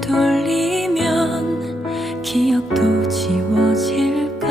되돌리면 기억도 지워질까?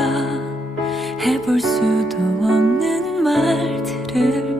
해볼 수도 없는 말들을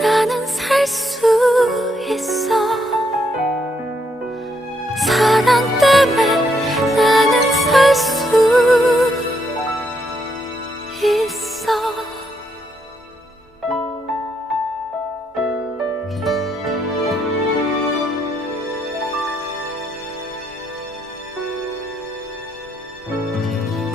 나는 살 수 있어. 사랑 때문에